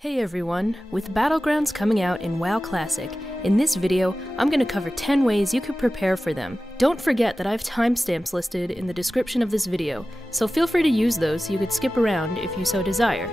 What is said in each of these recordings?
Hey everyone, with Battlegrounds coming out in WoW Classic, in this video, I'm going to cover 10 ways you could prepare for them. Don't forget that I have timestamps listed in the description of this video, so feel free to use those so you could skip around if you so desire.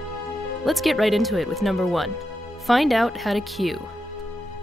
Let's get right into it with number 1. Find out how to queue.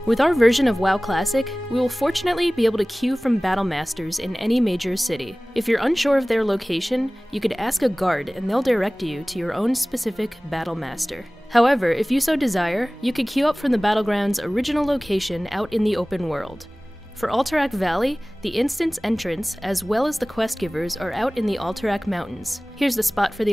With our version of WoW Classic, we will fortunately be able to queue from Battle Masters in any major city. If you're unsure of their location, you could ask a guard and they'll direct you to your own specific Battle Master. However, if you so desire, you could queue up from the Battleground's original location out in the open world. For Alterac Valley, the instance entrance, as well as the quest givers, are out in the Alterac Mountains. Here's the spot for the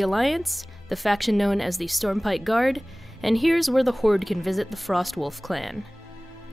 Alliance, the faction known as the Stormpike Guard, and here's where the Horde can visit the Frostwolf clan.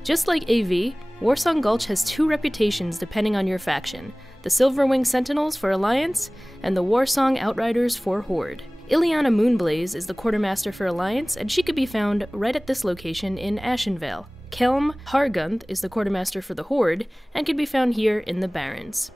Just like AV, Warsong Gulch has two reputations depending on your faction the Silverwing Sentinels for Alliance, and the Warsong Outriders for Horde. Illiyana Moonblaze is the quartermaster for Alliance, and she could be found right at this location in Ashenvale. Kelm Hargunth is the quartermaster for the Horde, and can be found here in the Barrens.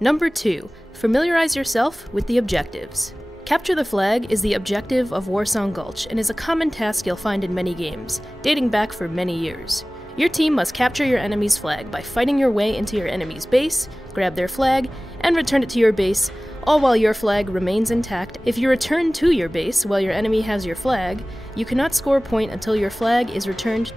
Number 2. Familiarize yourself with the objectives. Capture the flag is the objective of Warsong Gulch and is a common task you'll find in many games, dating back for many years. Your team must capture your enemy's flag by fighting your way into your enemy's base, grab their flag, and return it to your base, all while your flag remains intact. If you return to your base while your enemy has your flag, you cannot score a point until your flag is returned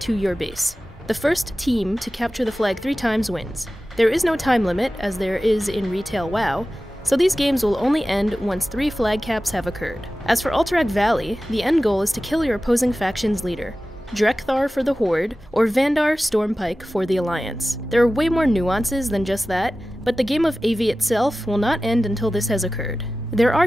to your base. The first team to capture the flag three times wins. There is no time limit, as there is in Retail WoW, so these games will only end once three flag caps have occurred. As for Alterac Valley, the end goal is to kill your opposing faction's leader. Drek'Thar for the Horde, or Vandar Stormpike for the Alliance. There are way more nuances than just that, but the game of AV itself will not end until this has occurred. There are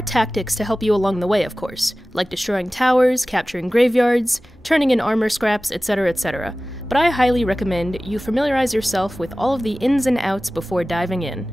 tactics to help you along the way, of course, like destroying towers, capturing graveyards, turning in armor scraps, etc., etc., but I highly recommend you familiarize yourself with all of the ins and outs before diving in.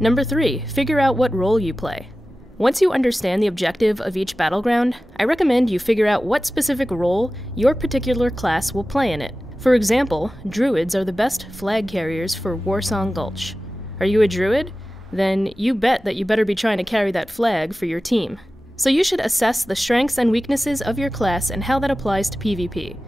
Number 3. Figure out what role you play. Once you understand the objective of each battleground, I recommend you figure out what specific role your particular class will play in it. For example, druids are the best flag carriers for Warsong Gulch. Are you a druid? Then you bet that you better be trying to carry that flag for your team. So you should assess the strengths and weaknesses of your class and how that applies to PvP.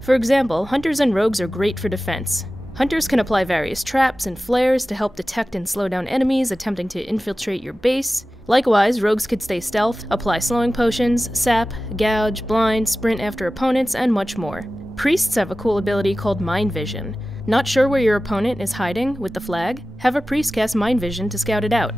For example, hunters and rogues are great for defense. Hunters can apply various traps and flares to help detect and slow down enemies attempting to infiltrate your base. Likewise, rogues could stay stealth, apply slowing potions, sap, gouge, blind, sprint after opponents, and much more. Priests have a cool ability called Mind Vision. Not sure where your opponent is hiding with the flag? Have a priest cast Mind Vision to scout it out.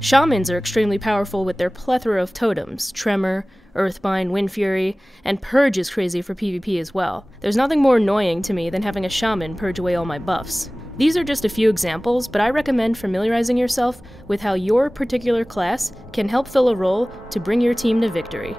Shamans are extremely powerful with their plethora of totems Tremor, Earthbind, Wind Fury, and Purge is crazy for PvP as well. There's nothing more annoying to me than having a shaman purge away all my buffs. These are just a few examples, but I recommend familiarizing yourself with how your particular class can help fill a role to bring your team to victory.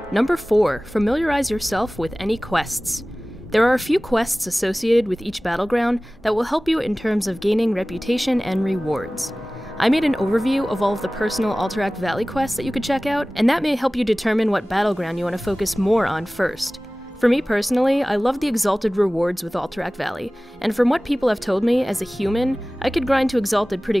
Number 4. Familiarize yourself with any quests. There are a few quests associated with each battleground that will help you in terms of gaining reputation and rewards. I made an overview of all of the personal Alterac Valley quests that you could check out, and that may help you determine what battleground you want to focus more on first. For me personally, I love the exalted rewards with Alterac Valley, and from what people have told me, as a human, I could grind to exalted pretty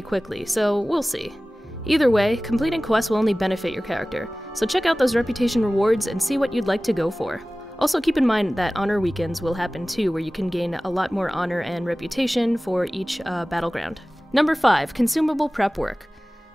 quickly, so we'll see. Either way, completing quests will only benefit your character, so check out those reputation rewards and see what you'd like to go for. Also keep in mind that honor weekends will happen too, where you can gain a lot more honor and reputation for each uh, battleground. Number 5. Consumable prep work.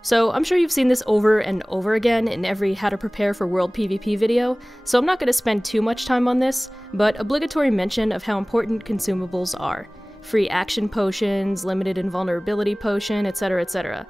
So I'm sure you've seen this over and over again in every how to prepare for world PvP video, so I'm not going to spend too much time on this, but obligatory mention of how important consumables are. Free action potions, limited invulnerability potion, etc, etc.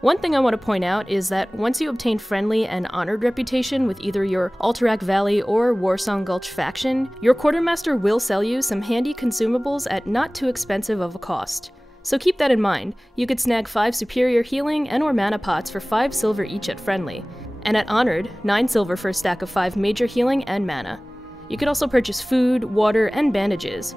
One thing I want to point out is that once you obtain friendly and honored reputation with either your Alterac Valley or Warsong Gulch faction, your quartermaster will sell you some handy consumables at not too expensive of a cost. So keep that in mind. You could snag 5 superior healing and or mana pots for 5 silver each at friendly, and at honored, 9 silver for a stack of 5 major healing and mana. You could also purchase food, water, and bandages.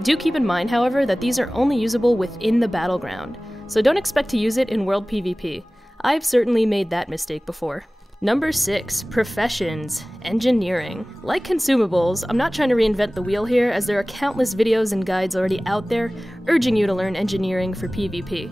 Do keep in mind, however, that these are only usable within the battleground, so don't expect to use it in world PvP. I've certainly made that mistake before. Number 6. Professions. Engineering. Like consumables, I'm not trying to reinvent the wheel here as there are countless videos and guides already out there urging you to learn engineering for PvP.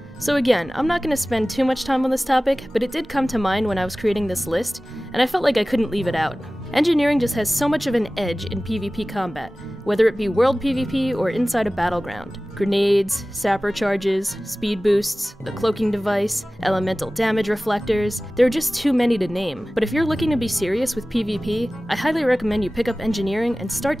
So again, I'm not going to spend too much time on this topic, but it did come to mind when I was creating this list, and I felt like I couldn't leave it out. Engineering just has so much of an edge in PvP combat, whether it be world PvP or inside a battleground. Grenades, sapper charges, speed boosts, the cloaking device, elemental damage reflectors, there are just too many to name. But if you're looking to be serious with PvP, I highly recommend you pick up engineering and start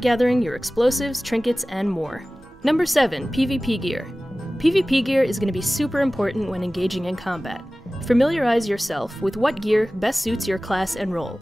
gathering your explosives, trinkets, and more. Number 7. PvP Gear PvP gear is going to be super important when engaging in combat. Familiarize yourself with what gear best suits your class and role.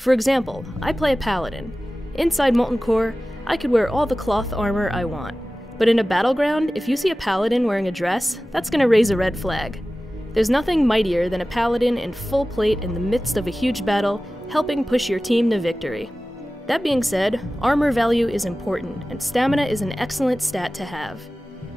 For example, I play a paladin. Inside Molten Core, I could wear all the cloth armor I want. But in a battleground, if you see a paladin wearing a dress, that's gonna raise a red flag. There's nothing mightier than a paladin in full plate in the midst of a huge battle, helping push your team to victory. That being said, armor value is important, and stamina is an excellent stat to have.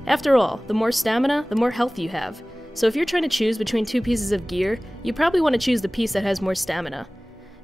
After all, the more stamina, the more health you have. So if you're trying to choose between two pieces of gear, you probably want to choose the piece that has more stamina.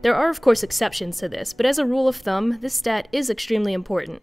There are of course exceptions to this, but as a rule of thumb, this stat is extremely important.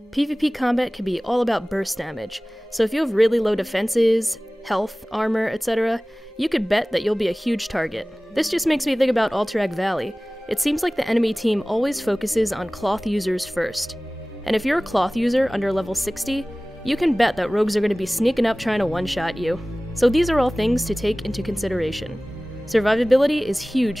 PvP combat can be all about burst damage, so if you have really low defenses, health, armor, etc., you could bet that you'll be a huge target. This just makes me think about Alterac Valley. It seems like the enemy team always focuses on cloth users first. And if you're a cloth user under level 60, you can bet that rogues are going to be sneaking up trying to one-shot you. So these are all things to take into consideration. Survivability is huge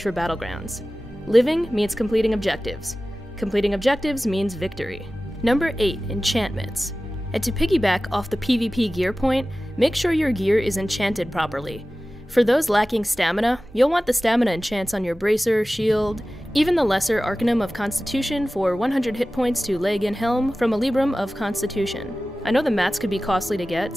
for Battlegrounds. Living means completing objectives. Completing objectives means victory. Number 8. Enchantments. And to piggyback off the PvP gear point, make sure your gear is enchanted properly. For those lacking stamina, you'll want the stamina enchants on your bracer, shield, even the lesser Arcanum of Constitution for 100 hit points to leg and helm from a Libram of Constitution. I know the mats could be costly to get,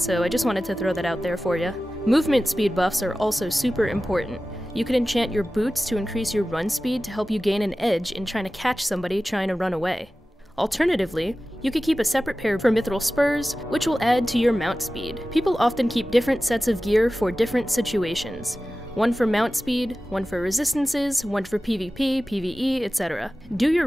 so I just wanted to throw that out there for you. Movement speed buffs are also super important. You can enchant your boots to increase your run speed to help you gain an edge in trying to catch somebody trying to run away. Alternatively, you could keep a separate pair for mithril spurs, which will add to your mount speed. People often keep different sets of gear for different situations. One for mount speed, one for resistances, one for PvP, PvE, etc. Do your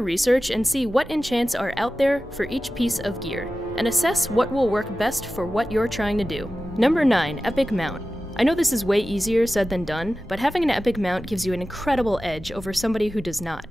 research and see what enchants are out there for each piece of gear, and assess what will work best for what you're trying to do. Number 9. Epic Mount. I know this is way easier said than done, but having an epic mount gives you an incredible edge over somebody who does not.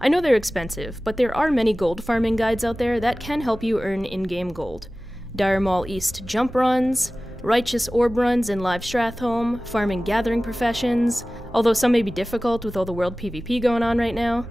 I know they're expensive, but there are many gold farming guides out there that can help you earn in-game gold. Dire Maul East jump runs, righteous orb runs in Live Stratholme, farming gathering professions, although some may be difficult with all the world PvP going on right now,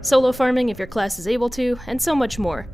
solo farming if your class is able to, and so much more.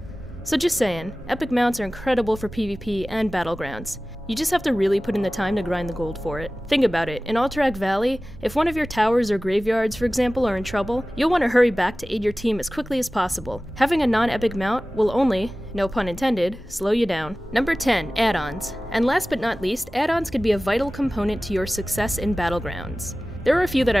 So just saying, epic mounts are incredible for PvP and battlegrounds. You just have to really put in the time to grind the gold for it. Think about it, in Alterac Valley, if one of your towers or graveyards, for example, are in trouble, you'll want to hurry back to aid your team as quickly as possible. Having a non-epic mount will only, no pun intended, slow you down. Number 10, add-ons. And last but not least, add-ons could be a vital component to your success in battlegrounds. There are a few that I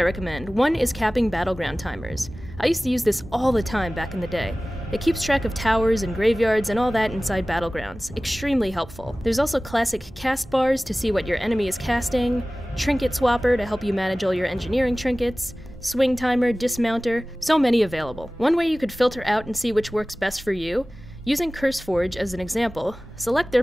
recommend. One is capping battleground timers. I used to use this all the time back in the day. It keeps track of towers and graveyards and all that inside battlegrounds. Extremely helpful. There's also classic cast bars to see what your enemy is casting, trinket swapper to help you manage all your engineering trinkets, swing timer, dismounter, so many available. One way you could filter out and see which works best for you Using CurseForge as an example, select their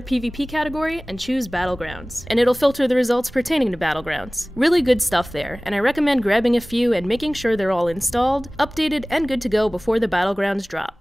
PvP category and choose Battlegrounds, and it'll filter the results pertaining to Battlegrounds. Really good stuff there, and I recommend grabbing a few and making sure they're all installed, updated, and good to go before the Battlegrounds drop.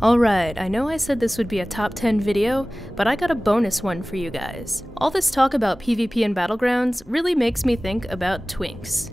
Alright, I know I said this would be a top 10 video, but I got a bonus one for you guys. All this talk about PvP and Battlegrounds really makes me think about twinks.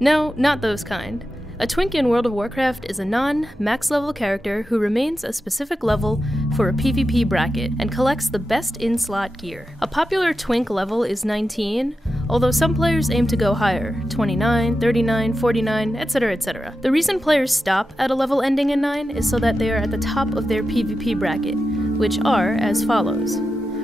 No, not those kind. A twink in World of Warcraft is a non-max level character who remains a specific level for a PvP bracket and collects the best in-slot gear. A popular twink level is 19, although some players aim to go higher, 29, 39, 49, etc, etc. The reason players stop at a level ending in 9 is so that they are at the top of their PvP bracket, which are as follows.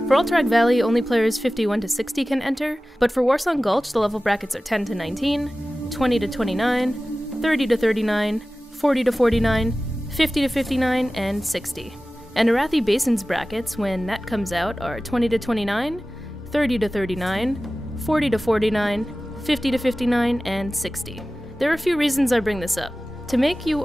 For Alterac Valley, only players 51 to 60 can enter, but for Warsong Gulch, the level brackets are 10 to 19, 20 to 29, 30 to 39, 40 to 49, 50 to 59, and 60. And Arathi Basin's brackets, when that comes out, are 20 to 29, 30 to 39, 40 to 49, 50 to 59, and 60. There are a few reasons I bring this up. To make you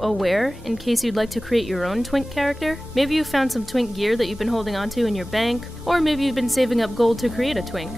aware, in case you'd like to create your own Twink character, maybe you found some Twink gear that you've been holding onto in your bank, or maybe you've been saving up gold to create a Twink.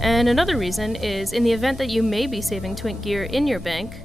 And another reason is in the event that you may be saving Twink gear in your bank,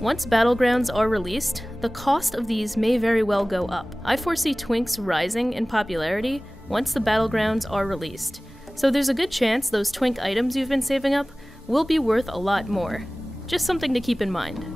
Once Battlegrounds are released, the cost of these may very well go up. I foresee Twinks rising in popularity once the Battlegrounds are released, so there's a good chance those Twink items you've been saving up will be worth a lot more. Just something to keep in mind.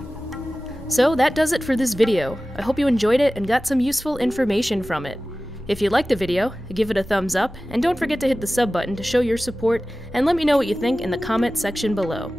So that does it for this video. I hope you enjoyed it and got some useful information from it. If you liked the video, give it a thumbs up, and don't forget to hit the sub button to show your support and let me know what you think in the comment section below.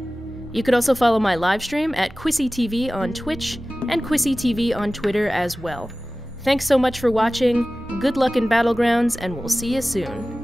You could also follow my live stream at QuissyTV on Twitch and QuissyTV on Twitter as well. Thanks so much for watching, good luck in Battlegrounds, and we'll see you soon.